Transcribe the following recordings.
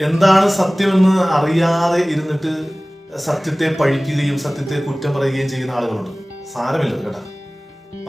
എന്താണ് സത്യമെന്ന് അറിയാതെ ഇരുന്നിട്ട് സത്യത്തെ പഴിക്കുകയും സത്യത്തെ കുറ്റം പറയുകയും ചെയ്യുന്ന ആളുകളുണ്ട്. സാരമില്ല കേട്ടാ.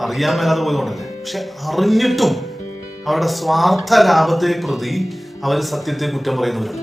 അറിയാൻ മേലാതെ പോയതുകൊണ്ടല്ലേ. പക്ഷെ അറിഞ്ഞിട്ടും അവരുടെ സ്വാർത്ഥ ലാഭത്തെ പ്രതി അവർ സത്യത്തെ കുറ്റം പറയുന്നവരാണ്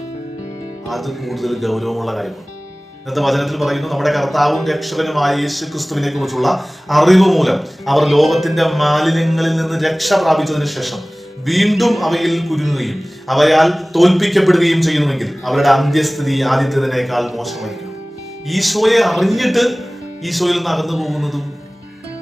അത് കൂടുതൽ ഗൗരവമുള്ള കാര്യമാണ്. ഇന്നത്തെ വചനത്തിൽ പറയുന്നു നമ്മുടെ കർത്താവും രക്ഷകനുമായ യേശു ക്രിസ്തുവിനെ കുറിച്ചുള്ള അറിവ് മൂലം അവർ ലോകത്തിന്റെ മാലിന്യങ്ങളിൽ നിന്ന് രക്ഷ പ്രാപിച്ചതിന് ശേഷം വീണ്ടും അവയിൽ കുരുങ്ങുകയും അവയാൽ തോൽപ്പിക്കപ്പെടുകയും ചെയ്യുന്നുവെങ്കിൽ അവരുടെ അന്ത്യസ്ഥിതി ആദ്യത്തേതിനേക്കാൾ മോശമായിരിക്കും. ഈശോയെ അറിഞ്ഞിട്ട് ഈശോയിൽ നിന്ന് അകന്നു പോകുന്നതും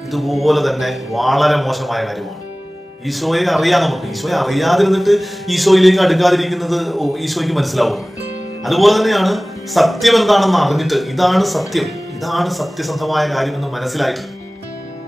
ഇതുപോലെ തന്നെ വളരെ മോശമായ കാര്യമാണ്. ഈശോയെ അറിയാം നമുക്ക്. ഈശോയെ അറിയാതിരുന്നിട്ട് ഈശോയിലേക്ക് അടുക്കാതിരിക്കുന്നത് ഈശോയ്ക്ക് മനസ്സിലാവും. അതുപോലെ തന്നെയാണ് സത്യം എന്താണെന്ന് അറിഞ്ഞിട്ട് ഇതാണ് സത്യം. ഇതാണ് സത്യസന്ധമായ കാര്യമെന്ന് മനസ്സിലായിട്ട്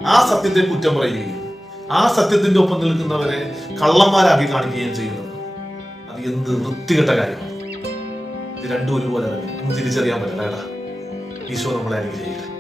ആ സത്യത്തെ കുറ്റം പറയുകയും ആ സത്യത്തിന്റെ ഒപ്പം നിൽക്കുന്നവരെ കള്ളന്മാരാക്കി കാണിക്കുകയും ചെയ്യുന്നത്. അത് എന്ത് വൃത്തികെട്ട കാര്യമാണ്. ഇത് രണ്ടും ഒരുപോലെ തിരിച്ചറിയാൻ പറ്റില്ല ഈശോ നമ്മളെ അനുഗ്രഹിക്കട്ടെ.